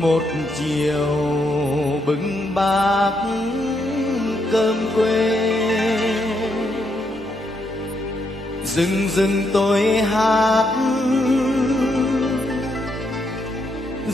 một chiều bưng bát cơm quê. Dừng dừng tôi hát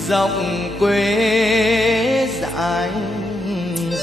giọng quê dài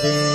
dề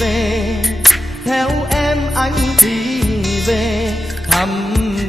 về. Theo em, anh thì về, thăm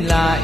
lại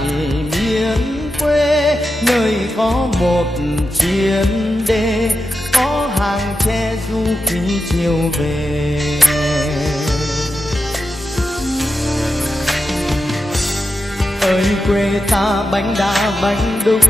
miền quê. Nơi có một chiến đê, có hàng tre du khi chiều về. Ơi, quê ta bánh đa bánh đúc,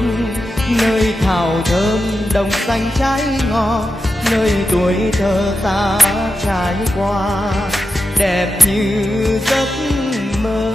nơi thảo thơm đồng xanh trái ngọt nơi tuổi thơ ta trải qua, đẹp như giấc mơ.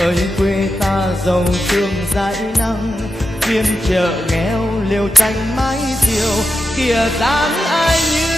Ơi, quê ta giàu sương dãi nắng phiên chợ nghèo liều tranh mái diều. Kìa dáng ai như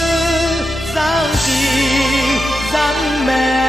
dáng chị dáng mẹ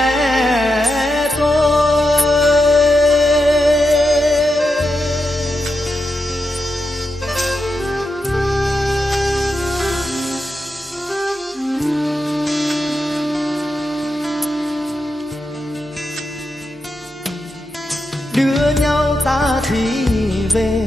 đưa nhau ta thì về,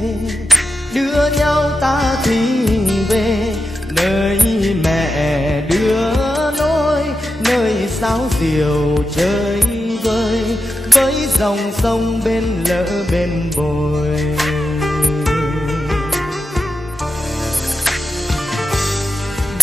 đưa nhau ta thì về. Nơi mẹ đưa nôi nơi sáo diều chơi vơi. Với dòng sông bên lỡ bên bồi.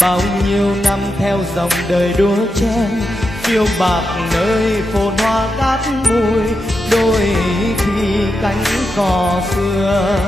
Bao nhiêu năm theo dòng đời đua chen, phiêu bạc nơi phồn hoa cát bụi, đôi khi cánh cò xưa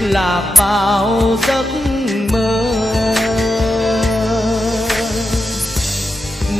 lạc vào giấc mơ.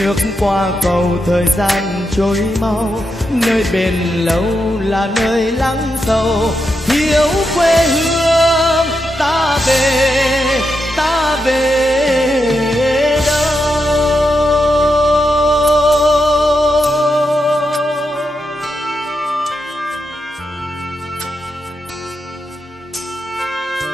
Nước qua cầu thời gian trôi mau, nơi bền lâu là nơi lắng sâu. Thiếu quê hương, ta về ta về.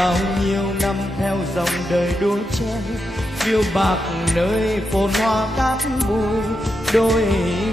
Bao nhiêu năm theo dòng đời đua chen, phiêu bạc nơi phồn hoa cát bụi, đôi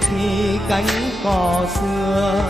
khi cánh cò xưa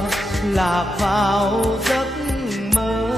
lạc vào giấc mơ.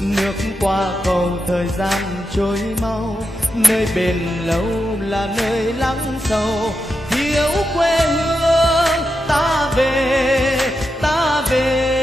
Nước qua cầu thời gian trôi mau, nơi bền lâu là nơi lắng sâu. Thiếu quê hương, ta về ta về.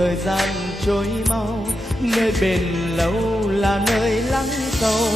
thời gian trôi mau, nơi bền lâu là nơi lắng sâu.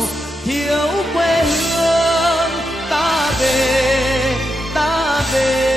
Thiếu quê hương, ta về ta về.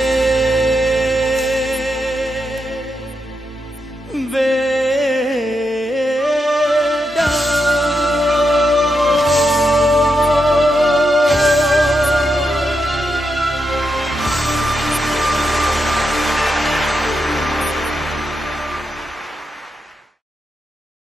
Về